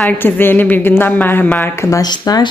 Herkese yeni bir günden merhaba arkadaşlar.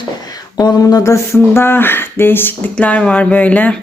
Oğlumun odasında değişiklikler var böyle.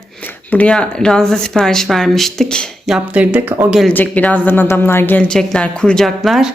Buraya ranza sipariş vermiştik. Yaptırdık. O gelecek. Birazdan adamlar gelecekler. Kuracaklar.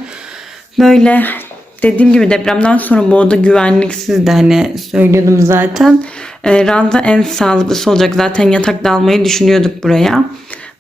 Böyle dediğim gibi depremden sonra bu oda güvenliksizdi. Hani söylüyordum zaten. Ee, ranza en sağlıklısı olacak. Zaten yatak da almayı düşünüyorduk buraya.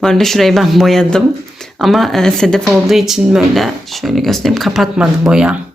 Bu arada şurayı ben boyadım. Ama e, sedef olduğu için böyle şöyle göstereyim kapatmadı boya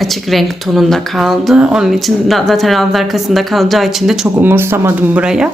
açık renk tonunda kaldı. Onun için zaten ranza arkasında kalacağı için de çok umursamadım buraya.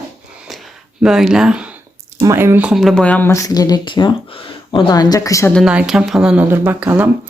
Böyle. Ama evin komple boyanması gerekiyor. O da ancak kışa dönerken falan olur bakalım.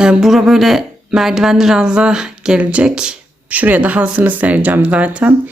Ee, bura böyle merdivenli ranza gelecek. Şuraya da halısını sereceğim zaten.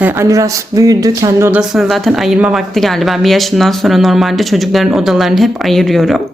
Ee, Anuras büyüdü. Kendi odasını zaten ayırma vakti geldi. Ben bir yaşından sonra normalde çocukların odalarını hep ayırıyorum.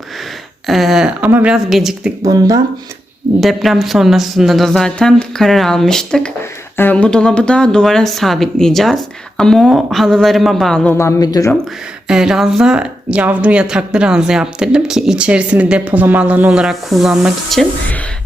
Ee, ama biraz geciktik bunda. Deprem sonrasında da zaten karar almıştık. Ee, bu dolabı da duvara sabitleyeceğiz. Ama o halılarıma bağlı olan bir durum. Ee, ranza yavru yataklı ranza yaptırdım ki içerisini depolama alanı olarak kullanmak için.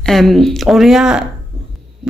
Ee, oraya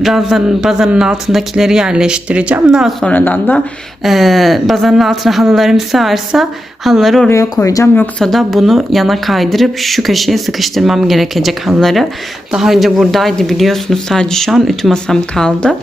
ranzanın bazanın altındakileri yerleştireceğim. Daha sonradan da e, bazanın altına halılarım sığarsa halıları oraya koyacağım. Yoksa da bunu yana kaydırıp şu köşeye sıkıştırmam gerekecek halıları. Daha önce buradaydı biliyorsunuz. Sadece şu an ütü masam kaldı.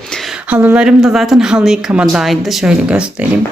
Halılarım da zaten halı yıkamadaydı. Şöyle göstereyim.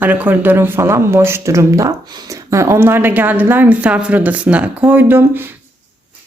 Ara koridorum falan boş durumda. E, Onlar da geldiler misafir odasına koydum.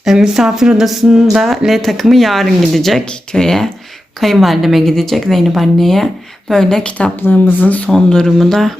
E, misafir odasında L takımı yarın gidecek köye. Kayınvalideme gidecek Zeynep anneye. Böyle kitaplığımızın son durumu da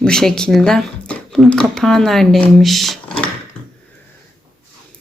bu şekilde. Bunun kapağı neredeymiş?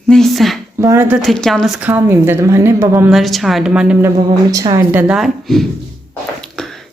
Neyse. Bu arada tek yalnız kalmayayım dedim. Hani babamları çağırdım. Annemle babamı içerideler.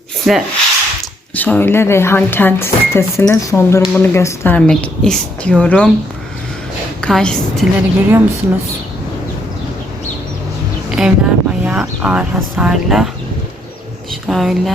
Size şöyle Reyhan Kent sitesinin son durumunu göstermek istiyorum. Karşı siteleri görüyor musunuz? Evler bayağı ağır hasarlı. Şöyle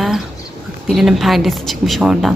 bak birinin perdesi çıkmış oradan.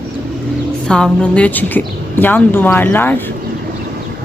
Savruluyor çünkü yan duvarlar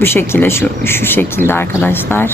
bu şekilde şu şu şekilde arkadaşlar.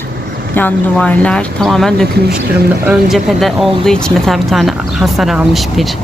Yan duvarlar tamamen dökülmüş durumda. Ön cephede olduğu için mesela bir tane hasar almış bir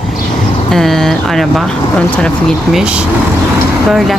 e, araba. Ön tarafı gitmiş. Böyle.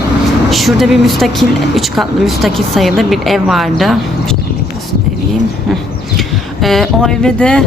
Şurada bir müstakil, üç katlı müstakil sayılır bir ev vardı. Şöyle göstereyim. Hı. E, o eve de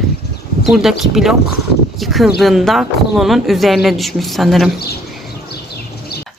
buradaki blok yıkıldığında kolonun üzerine düşmüş sanırım.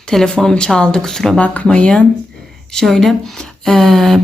Telefonum çaldı kusura bakmayın. Şöyle e,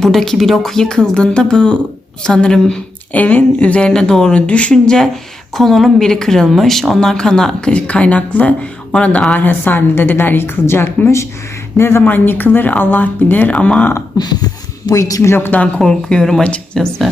buradaki blok yıkıldığında bu sanırım evin üzerine doğru düşünce kolonun biri kırılmış. Ondan kaynaklı ona da ağır hasarlı dediler yıkılacakmış. Ne zaman yıkılır Allah bilir ama bu iki bloktan korkuyorum açıkçası.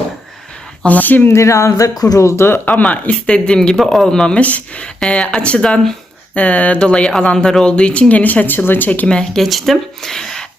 Allah. Şimdi ranza kuruldu ama istediğim gibi olmamış. Ee, açıdan e, dolayı alanlar olduğu için geniş açılı çekime geçtim.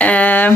Ee,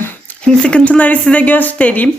şimdi sıkıntıları size göstereyim.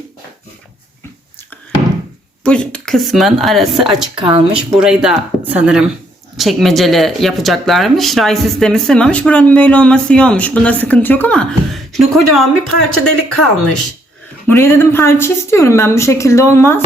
Bu kısmın arası açık kalmış. Burayı da sanırım çekmeceli yapacaklarmış. Ray sistemi sığmamış. Buranın böyle olması iyi olmuş. Bunda sıkıntı yok ama şimdi kocaman bir parça delik kalmış. Buraya dedim parça istiyorum ben. Bu şekilde olmaz.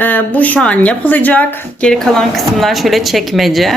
Ee, bu şu an yapılacak. Geri kalan kısımlar şöyle çekmece.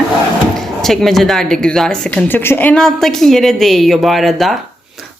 Çekmeceler de güzel. Sıkıntı yok. Şu en alttaki yere değiyor bu arada.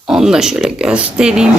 Onu da şöyle göstereyim.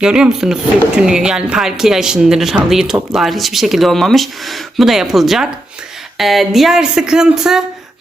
Görüyor musunuz? Sürtünüyor. Yani parkeyi aşındırır, halıyı toplar. Hiçbir şekilde olmamış. Bu da yapılacak. Ee, diğer sıkıntı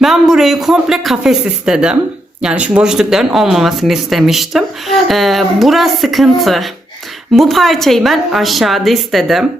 ben burayı komple kafes istedim. Yani şu boşlukların olmamasını istemiştim. Ee, burası sıkıntı. Bu parçayı ben aşağıda istedim.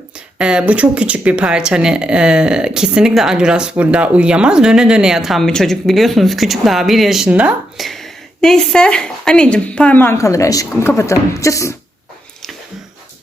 Ee, bu çok küçük bir parça. Hani e, kesinlikle Aluras burada uyuyamaz. Döne döne yatan bir çocuk biliyorsunuz. Küçük daha bir yaşında. Neyse anneciğim parmağın kalır aşkım. Kapatalım. Cız.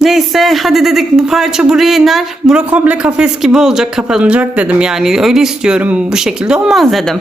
Neyse hadi dedik bu parça buraya iner. Bura komple kafes gibi olacak kapanacak dedim yani. Öyle istiyorum bu şekilde olmaz dedim.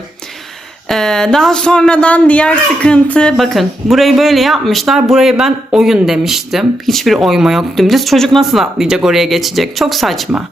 Ee, daha sonradan diğer sıkıntı bakın burayı böyle yapmışlar. Buraya ben oyun demiştim. Hiçbir oyma yok dümdüz. Çocuk nasıl atlayacak oraya geçecek? Çok saçma.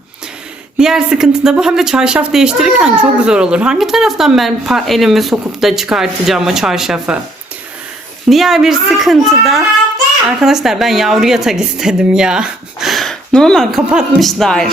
Diğer sıkıntı da bu. Hem de çarşaf değiştirirken çok zor olur. Hangi taraftan ben elimi sokup da çıkartacağım o çarşafı? Diğer bir sıkıntı da arkadaşlar ben yavru yatak istedim ya. Normal kapatmışlar.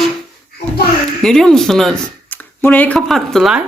Görüyor musunuz? Burayı kapattılar.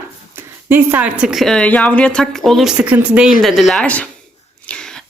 Neyse artık e, yavruya tak olur sıkıntı değil dediler.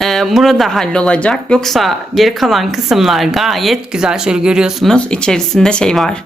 E, burada hallolacak. Yoksa geri kalan kısımlar gayet güzel. Şöyle görüyorsunuz. İçerisinde şey var.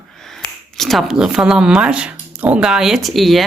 Kitaplığı falan var. O gayet iyi.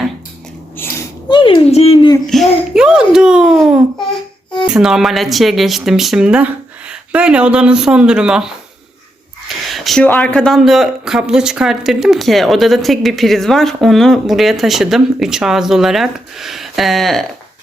Benim canım. Yoldu. Normal açıya geçtim şimdi. Böyle odanın son durumu. Şu arkadan da kablo çıkarttırdım ki odada tek bir priz var. Onu buraya taşıdım 3 ağız olarak. Ee,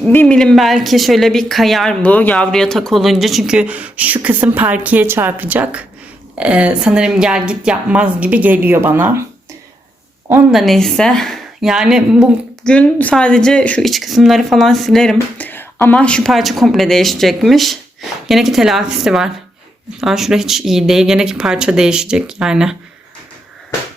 bir milim belki şöyle bir kayar bu yavru yatak olunca çünkü şu kısım parkeye çarpacak. Ee, sanırım gel git yapmaz gibi geliyor bana. Onda neyse. Yani bugün sadece şu iç kısımları falan silerim. Ama şu parça komple değişecekmiş. Gene ki telafisi var. Daha şura hiç iyi değil. Gene ki parça değişecek yani.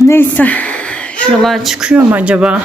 Neyse. Şuralar çıkıyor mu acaba?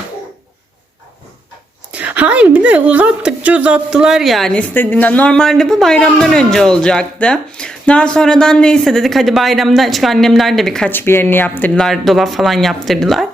Hayır bir de uzattıkça uzattılar yani istediğinden. Normalde bu bayramdan önce olacaktı. Daha sonradan neyse dedik hadi bayramda çünkü annemler de birkaç bir yerini yaptırdılar. Dolap falan yaptırdılar.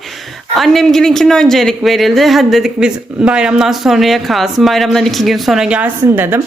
Annem gelinkine öncelik verildi. Hadi dedik biz bayramdan sonraya kalsın. Bayramdan iki gün sonra gelsin dedim.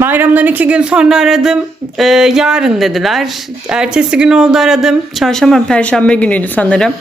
Bayramdan iki gün sonra aradım. Ee, yarın dediler. Ertesi gün oldu aradım. Çarşamba, perşembe günüydü sanırım.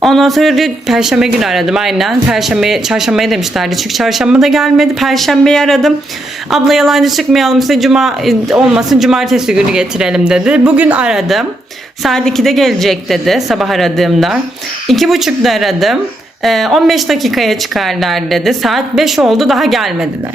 Ondan sonra da perşembe günü aradım aynen. Perşembe, çarşambaya demişlerdi. Çünkü çarşamba da gelmedi. Perşembeyi aradım. Abla yalancı çıkmayalım size cuma olmasın cumartesi günü getirelim dedi. Bugün aradım. Saat 2'de gelecek dedi sabah aradığımda. 2.30'da aradım. Ee, 15 dakikaya çıkarlar dedi. Saat 5 oldu daha gelmediler.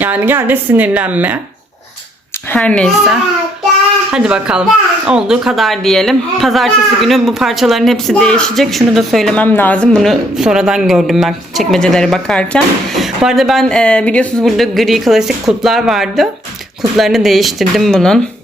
Yani gel de sinirlenme. Her neyse. Hadi bakalım. Olduğu kadar diyelim. Pazartesi günü bu parçaların hepsi değişecek. Şunu da söylemem lazım. Bunu sonradan gördüm ben çekmecelere bakarken. Bu arada ben e, biliyorsunuz burada gri klasik kutlar vardı. Kutlarını değiştirdim bunun.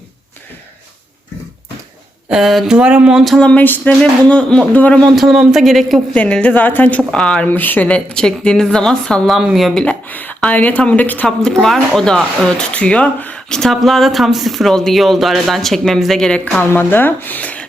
E, duvara montalama işlemi bunu duvara montalamamıza gerek yok denildi. Zaten çok ağırmış. Şöyle çektiğiniz zaman sallanmıyor bile. Ayrıca burada kitaplık var. O da e, tutuyor. Kitaplığa da tam sıfır oldu. iyi oldu. Aradan çekmemize gerek kalmadı.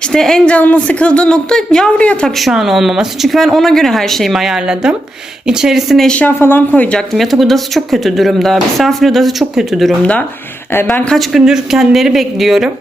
İşte en canımın sıkıldığı nokta yavru yatak şu an olmaması. Çünkü ben ona göre her şeyimi ayarladım. İçerisine eşya falan koyacaktım. Yatak odası çok kötü durumda. Misafir odası çok kötü durumda. E, ben kaç gündür kendileri bekliyorum.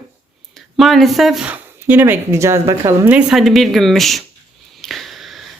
Maalesef yine bekleyeceğiz bakalım. Neyse hadi bir günmüş.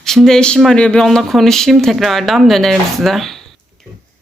Şimdi eşim arıyor bir onunla konuşayım tekrardan dönerim size.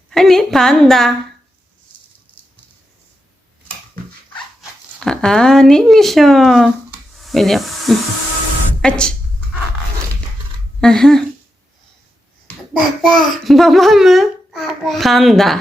Hani panda. Aa neymiş o? Böyle yap. Aç. Aha. Baba, Baba mı? baba, Panda.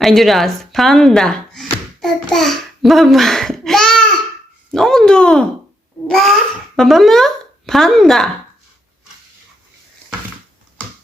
Ay biraz. Panda. baba, Baba. Oldu? ba, Baba mı? Panda.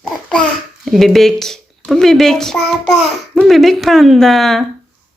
baba, Bebek. Bu bebek. baba, Bu bebek panda.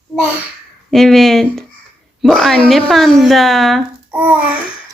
ba, Evet. Bu anne panda.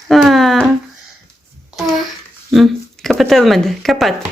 Aa. ba, Hı, kapatalım hadi. Kapat.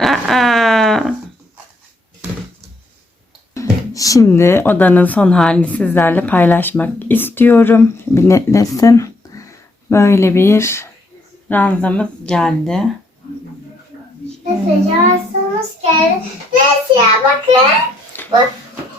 Aa. Şimdi odanın son halini sizlerle paylaşmak istiyorum. Bir netlesin. Böyle bir ranzamız geldi. Sıcaksınız geldi. Neyse ya bakın. Bak.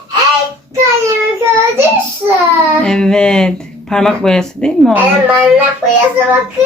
Ey kalemi gördüysen. Evet. Parmak boyası değil mi o? Ee, manlak boyası bakın.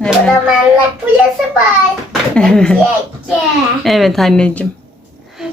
Evet. Bu da manlak boyası var. Keke. Evet anneciğim.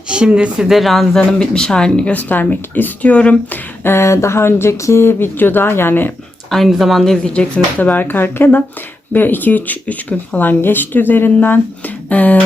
Şimdi size ranzanın bitmiş halini göstermek istiyorum. Ee, daha önceki videoda yani aynı zamanda izleyeceksiniz tabi arka arkaya da bir 2-3 3 gün falan geçti üzerinden. Ee,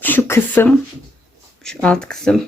şu kısım şu alt kısım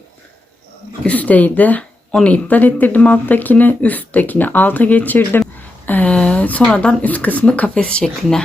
üstteydi. Onu iptal ettirdim alttakini. Üsttekini alta geçirdim. Ee, sonradan üst kısmı kafes şekline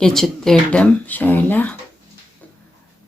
geçittirdim. Şöyle.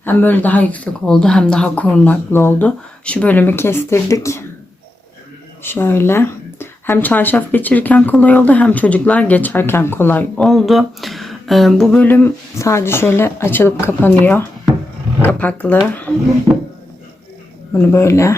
Hem böyle daha yüksek oldu hem daha korunaklı oldu. Şu bölümü kestirdik. Şöyle. Hem çarşaf geçirirken kolay oldu hem çocuklar geçerken kolay oldu. Ee, bu bölüm sadece şöyle açılıp kapanıyor. Kapaklı. Bunu böyle.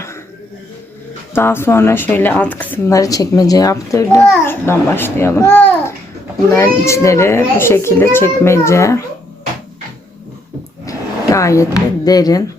Daha sonra şöyle alt kısımları çekmece yaptırdım. Şuradan başlayalım. Bunların içleri bu şekilde çekmece. Gayet de derin.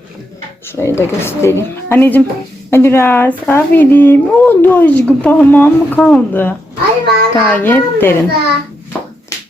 Şurayı da göstereyim. Anneciğim hadi biraz aferin. Ne oldu aşkım parmağım mı kaldı? Ay Gayet derin.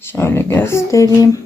Şöyle göstereyim.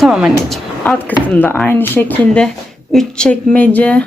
Tamam anneciğim. Alt kısımda aynı şekilde 3 çekmece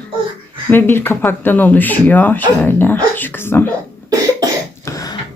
ve bir kapaktan oluşuyor. Şöyle şu kısım.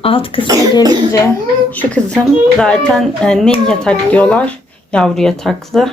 Alt kısma gelince şu kısım zaten e, ne yatak diyorlar? Yavru yataklı.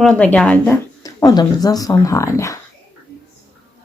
Burada geldi. Odamızın son hali.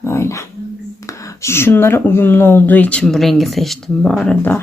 Böyle. Şunlara uyumlu olduğu için bu rengi seçtim bu arada.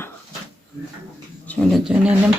Şöyle dönelim.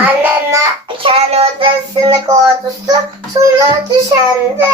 Annemle kendi odasını kovdurdu. Sonra düşendi.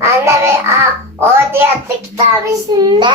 Anne ve a, orada yattık kitabesinde.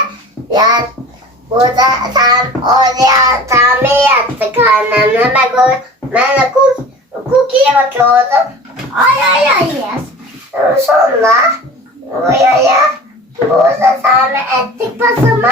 Burada tam oraya tamir yattık annemle. Ben, o- ben de cook, cookie'ye bakıyordum. Ay ay ay yes. Sonra buraya burada tamir ettik basama.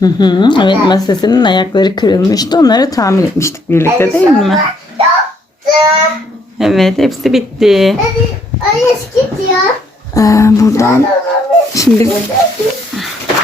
Hı hı. Evet masasının ayakları kırılmıştı. Onları tamir etmiştik birlikte değil mi? Yaptım. Evet hepsi bitti. Hadi öyle gidiyor. Ee, buradan şimdi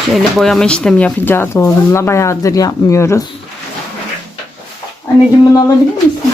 şöyle boyama işlemi yapacağız oğlumla. Bayağıdır yapmıyoruz. Anneciğim bunu alabilir misin?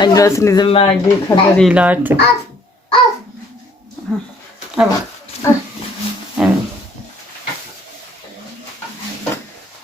Annesi'nin izin verdiği kadarıyla artık. Al. Al. Evet. Evet.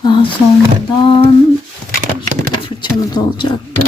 Daha sonradan şöyle fırçamız olacaktı.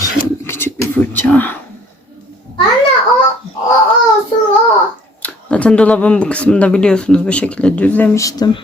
Şöyle küçük bir fırça. Anne o, o olsun o. Zaten dolabın bu kısmını da biliyorsunuz bu şekilde düzlemiştim.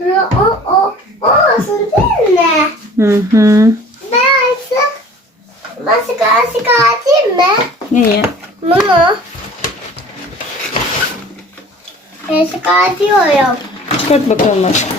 O, o, o olsun değil mi? Hı hı. Ben artık başka başka atayım mı? Neyi? Bunu. Başka atıyorum. Çıkart bakalım aşkım.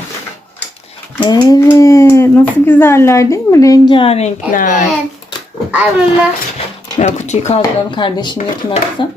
Evet. Nasıl güzeller değil mi? Rengarenkler. Evet. Al bunu. Ya kutuyu kaldıralım kardeşin yetmezse.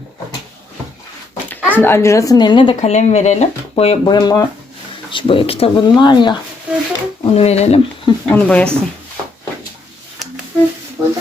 Şimdi Aliras'ın eline de kalem verelim. Boya, boyama şu boya kitabın var ya. Onu verelim. Onu boyasın. Bu da.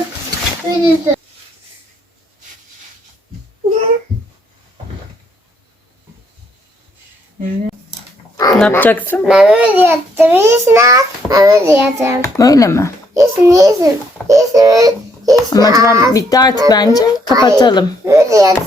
Ne yapacaksın? Ben böyle yattım. İyisini al. Ben böyle yattım. Böyle mi? İyisini iyisin. İyisini İyisini Ama tamam bitti artık bence. Kapatalım. Böyle yat.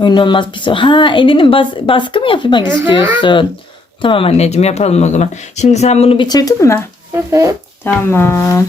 Öyle olmaz pis. Ha elini bas, baskı mı yapmak istiyorsun? Tamam anneciğim yapalım o zaman. Şimdi sen bunu bitirdin mi? Hı hı. Tamam.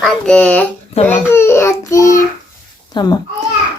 Hadi. Tamam. Yatayım. Tamam.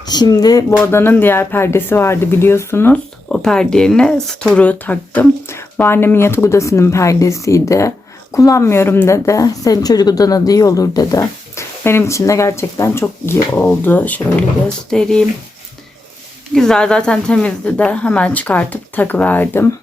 Şimdi bu odanın diğer perdesi vardı biliyorsunuz. O perde yerine storu taktım. Bu annemin yatak odasının perdesiydi. Kullanmıyorum dedi. Senin çocuk odana da iyi olur dedi. Benim için de gerçekten çok iyi oldu. Şöyle göstereyim. Güzel zaten temizdi de hemen çıkartıp takıverdim.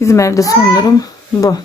Bizim evde son durum bu.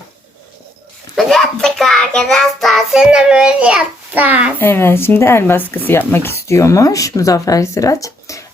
Biz yattık arkadaşlar. Sen de böyle yattın. Evet şimdi el baskısı yapmak istiyormuş Muzaffer Sıraç.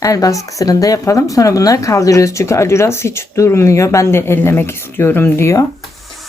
El baskısını da yapalım. Sonra bunları kaldırıyoruz. Çünkü Aluras hiç durmuyor. Ben de ellemek istiyorum diyor.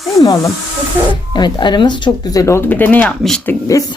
Değil mi oğlum? Evet aramız çok güzel oldu. Bir de ne yapmıştık biz?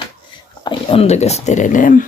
Ay, onu da gösterelim.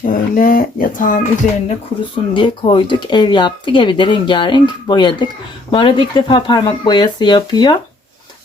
Şöyle yatağın üzerine kurusun diye koyduk. Ev yaptık. Evi de rengarenk boyadık. Bu arada ilk defa parmak boyası yapıyor.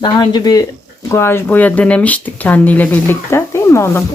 Daha önce bir guaj boya denemiştik kendiyle birlikte. Değil mi oğlum?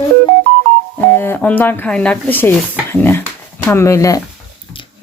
Ee, ondan kaynaklı şeyiz. Hani tam böyle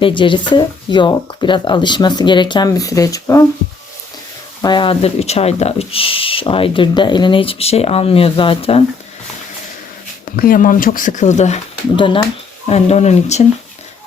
becerisi yok. Biraz alışması gereken bir süreç bu. Bayağıdır 3 ayda 3 aydır da eline hiçbir şey almıyor zaten. Kıyamam çok sıkıldı bu dönem. Ben de onun için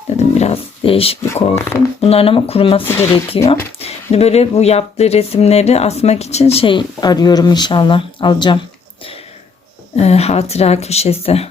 dedim biraz değişiklik olsun. Bunların ama kuruması gerekiyor. Şimdi böyle bu yaptığı resimleri asmak için şey arıyorum inşallah. Alacağım. Ee, hatıra köşesi.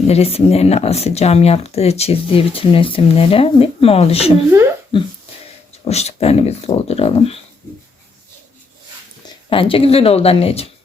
Resimlerini asacağım. Yaptığı, çizdiği bütün resimleri. Değil mi oluşum? Hı. Boşluklarını biz dolduralım. Bence güzel oldu anneciğim.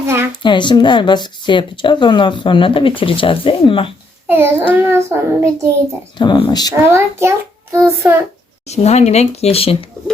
Bitirdim. Evet şimdi el baskısı yapacağız. Ondan sonra da bitireceğiz değil mi? Evet ondan sonra bitireceğiz. Tamam aşkım. Ama bak yaptıysan. Şimdi hangi renk? Yeşil. Bu.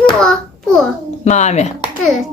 Bu. Mavi. Evet.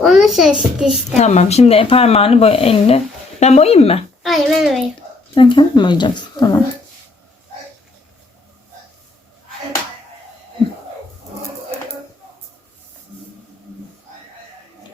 Onu seçti işte. Tamam şimdi parmağını boya elini. Ben boyayayım mı? Hayır ben öyle. Sen kendin mi boyayacaksın? Tamam.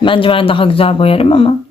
Bence ben daha güzel boyarım ama.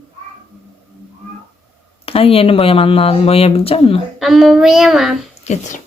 Her yerini boyaman lazım. Boyayabilecek misin? Ama boyamam. Getir.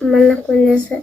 Bana koyası.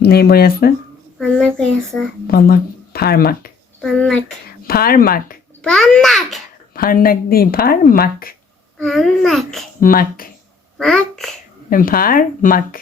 Neyi boyası? Bana koyası. Banak. Parmak. Banak. Parmak. Banak. Parmak değil. Parmak. Banak. Mak. Mak. Parmak.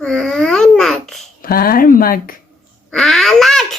Banak. Parmak. Banak.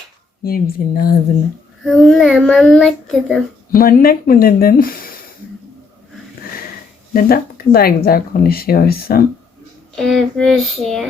Yerim senin ağzını. Anne banak dedim. Manyak mı dedin? Neden bu kadar güzel konuşuyorsun? Evet şey.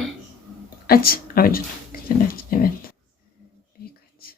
Aç avucunu. Güzel aç. Evet. Büyük aç.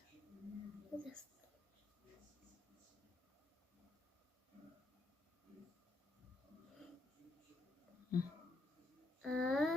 Aa.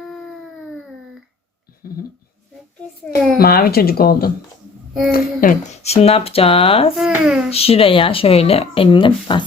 Mavi çocuk oldun. Evet. Şimdi ne yapacağız? Şuraya şöyle elini bas.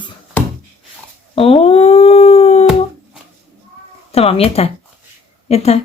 Oo. Tamam yeter. Yeter.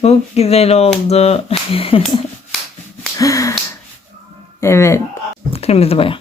Çok güzel oldu. evet. Kırmızı boya.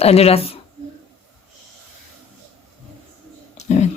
Ali Ras. Evet.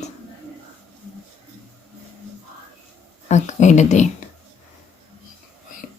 Bak öyle değil.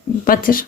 Batır.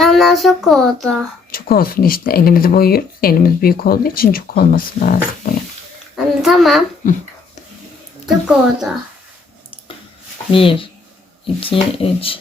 Ondan çok oldu. Çok olsun işte. Elimizi boyuyoruz. Elimiz büyük olduğu için çok olması lazım boya. Anne tamam. Çok oldu. Bir, iki, üç.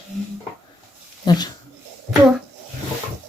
Dur. Bu.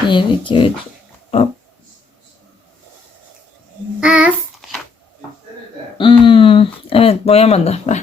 Bir, iki, üç. Hop. Az. Hmm, evet boyamadı. Ver.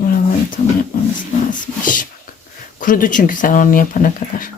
Buraları tam yapmamız lazımmış. Bak. Kurudu çünkü sen onu yapana kadar.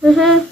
Hı hı.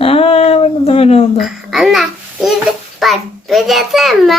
Aa bak böyle oldu. Anne bir de bak bir de mi?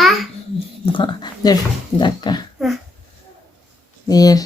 Dur bir dakika. Bir,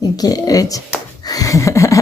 iki, üç.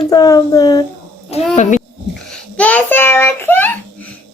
Kötü oldu. Bak bir, Neyse bakın.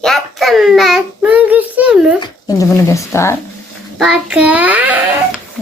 Yaptım ben. Bunu göstereyim mi? önce bunu göster. Bakın.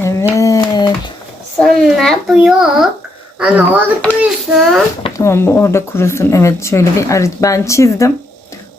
Evet. Sonra bu yok. Anne orada koyuyorsun. Tamam bu orada kurusun. Evet şöyle bir ben çizdim.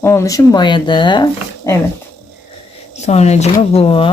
Oğluşum boyadı. Evet. Sonracımı bu.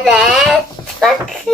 Evet. Bakın.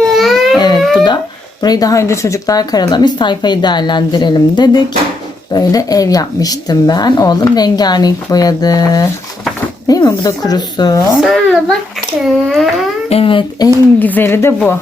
Evet bu da. Burayı daha önce çocuklar karalamış. Sayfayı değerlendirelim dedik. Böyle ev yapmıştım ben. Oğlum rengarenk boyadı. Değil mi? Bu da kurusu. Sonra bakın. Evet en güzeli de bu.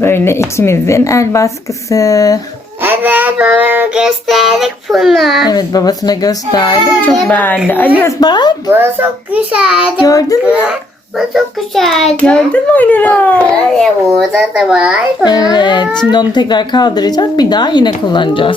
Böyle ikimizin el baskısı. Evet babama gösterdik bunu. Evet babasına gösterdim. Çok beğendi. Alias bak. Bu çok güzeldi. Gördün mü? Bu çok güzeldi. Gördün mü Alira? Böyle burada da var. Evet. Şimdi onu tekrar kaldıracağız. Bir daha yine kullanacağız.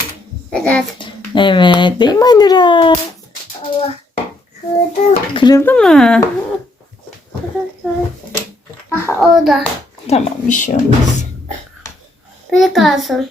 Evet. Evet. Değil mi Alira? Allah. Kırdım. Kırıldı mı? Aha orada. Tamam bir şey olmaz. Böyle kalsın.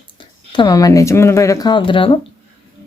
Tamam anneciğim bunu böyle kaldıralım.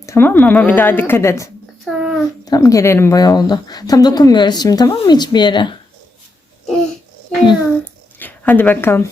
Tamam mı? Ama bir daha dikkat et. Tamam. Tamam gelelim boya oldu. Tam dokunmuyoruz şimdi tamam mı hiçbir yere? Hadi bakalım.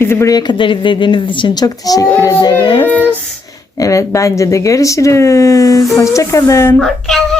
Bizi buraya kadar izlediğiniz için çok teşekkür ederiz. Evet bence de görüşürüz. Hoşçakalın. Bakın.